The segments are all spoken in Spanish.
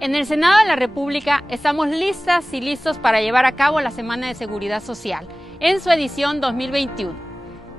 En el Senado de la República estamos listas y listos para llevar a cabo la Semana de Seguridad Social en su edición 2021.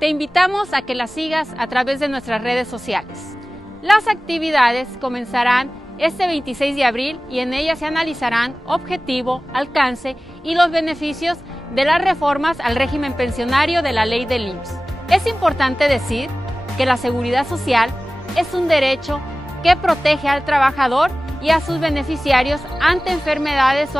Te invitamos a que la sigas a través de nuestras redes sociales. Las actividades comenzarán este 26 de abril y en ellas se analizarán objetivo, alcance y los beneficios de las reformas al régimen pensionario de la ley del IMSS. Es importante decir que la seguridad social es un derecho que protege al trabajador y a sus beneficiarios ante enfermedades o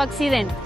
accidentes.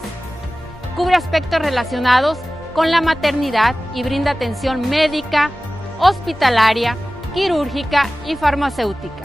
Cubre aspectos relacionados con la maternidad y brinda atención médica, hospitalaria, quirúrgica y farmacéutica.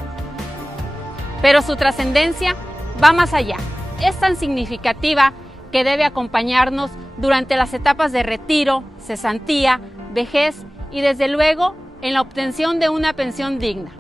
Pero su trascendencia va más allá. Es tan significativa que debe acompañarnos durante las etapas de retiro, cesantía, vejez y desde luego en la obtención de una pensión digna.